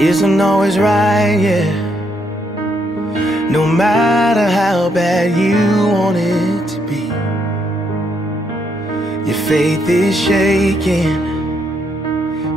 isn't always right, yeah. No matter how bad you want it to be, your faith is shaking,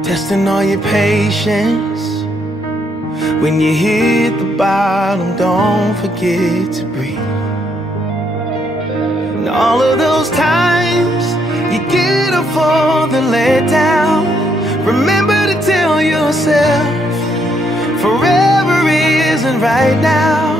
testing all your patience. When you hit the bottom, don't forget to breathe. And all of those times you get up for the letdown, right now.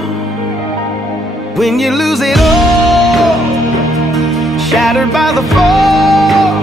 When you lose it all, shattered by the fall.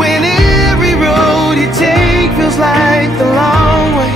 When every road you take feels like the long way,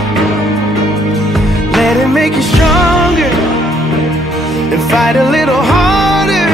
let it make you stronger and fight a little harder.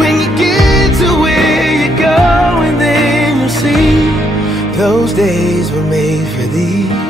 When you get to where you're going, then you'll see those days were made for these.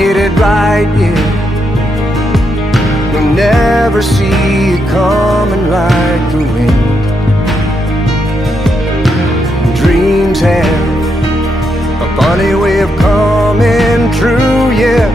Get it right, yeah. You'll never see it coming like the wind. Dreams have a funny way of coming true, yeah.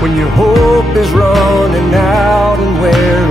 When your hope is running out and wearing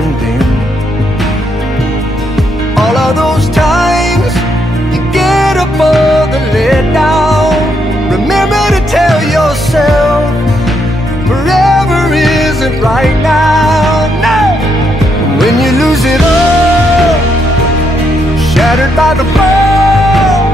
shattered by the fall.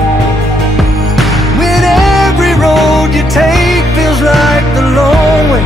When every road you take feels like the long way.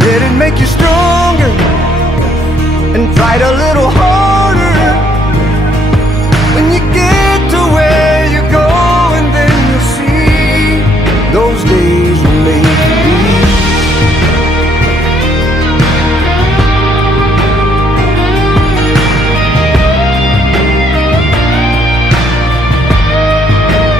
Let it make you stronger and fight a little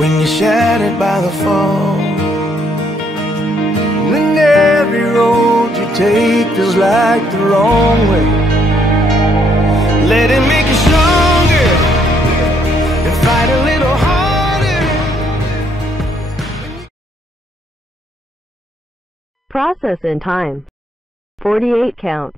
When you're shattered by the fall, When every road you take feels like the wrong way. let it make you stronger and fight a little harder. Process in time. 48 count.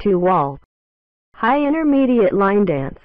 Two wall. High intermediate line dance.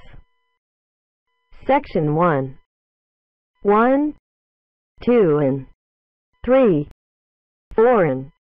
Section 1. 1, 2 and 3, 4 and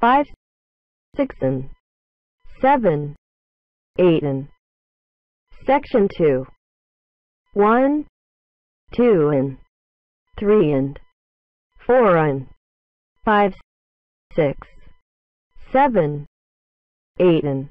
5, 6 and 7, 8 and Section 2. 1, 2 and 3 and 4 and 5, 6, 7, 8 and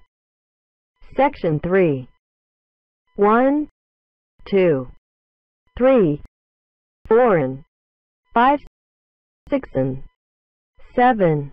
Section 3. 1, 2, 3, 4 and 5, 6 and 7,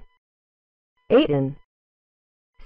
8 and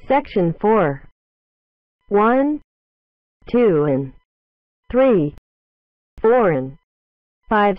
Section 4. 1, 2 and 3, 4 and 5,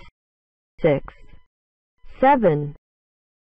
6, 7,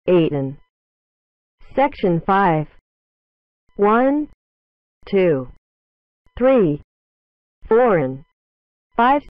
8 and Section 5. 1, 2, 3, 4 and 5,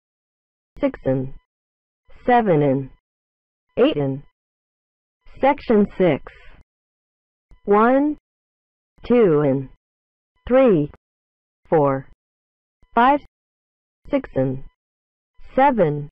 6 and 7 and 8 and Section 6. 1, 2 and 3, 4, 5, 6 and 7,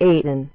8 and